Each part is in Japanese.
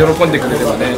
喜んでくれればね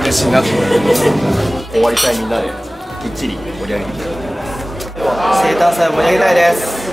嬉しいなと思って終わりたいみんなできっちり盛り上げていきたい生誕祭を盛り上げたいです。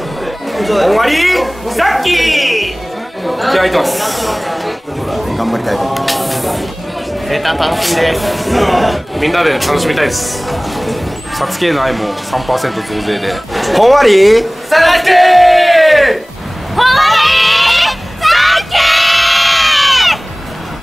終わりさっき気合入ってます。頑張りたいと思います。生誕楽しみです。みんなで楽しみたいです。さつきへの愛も3%増税で。ほんわり。さつき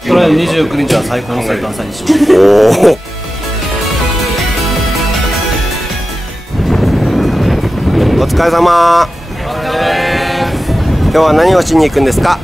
とりあえず29日は最高の生誕祭にしますおお疲れ様。今日は何をしに行くんですか？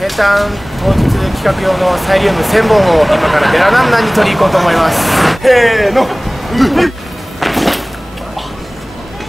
生誕当日企画用のサイリウム1000本を今からベラナンナに取り行こうと思います。せーの。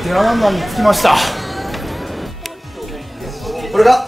ベラナンナに着きました。これが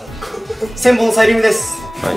1000本のサイリウムです。はい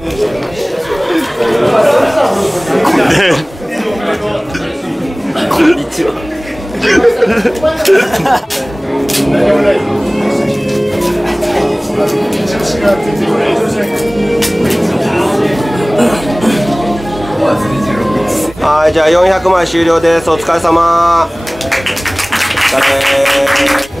はいじゃあ400枚終了です。お疲れ様。お疲れ。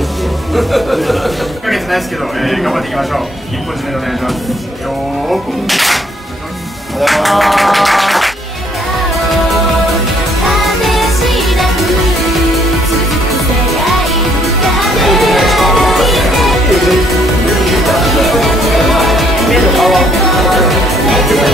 1ヶ月ないですけど、えー、頑張っていきましょう一歩締めでお願いします。よー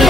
無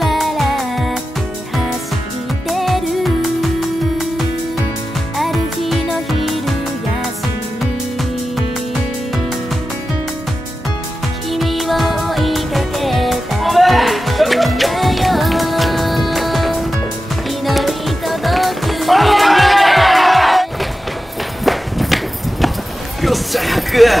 っしゃ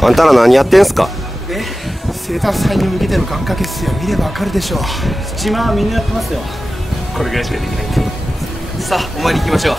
100あんたら何やってんすか？生誕祭に向けての願掛けっすよ。見ればわかるでしょう。自慢はみんなやってますよ。これぐらいしかできない。さあお参り行きましょう。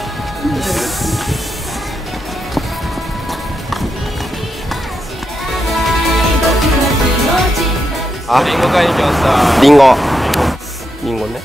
あリンゴ買いに来ました。リンゴ。リンゴね、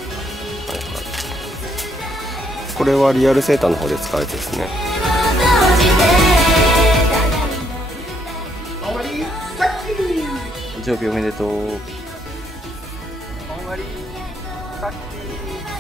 これはリアルセーターの方で使われてですね生日おめでとう。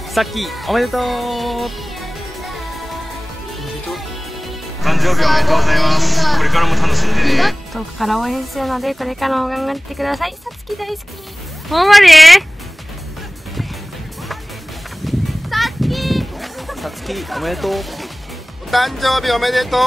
さっきおめでとう。誕生日おめでとうございます。これからも楽しんでね。遠くから応援するのでこれからも頑張ってください。さつき大好き。ほんまに？さつきおめでとう。お誕生日おめでとう。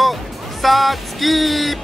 さつき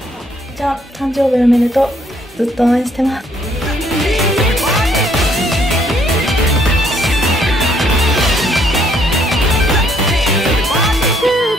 じゃあ誕生日おめでとうずっと応援してます。偶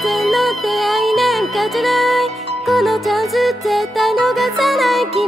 然の出会いなんかじゃない。このチャンス絶対逃さない。君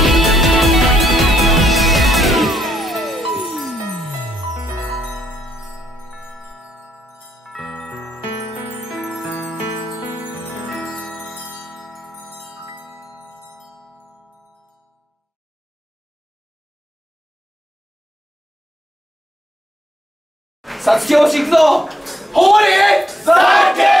さつき推し行くぞ。ほうりさつき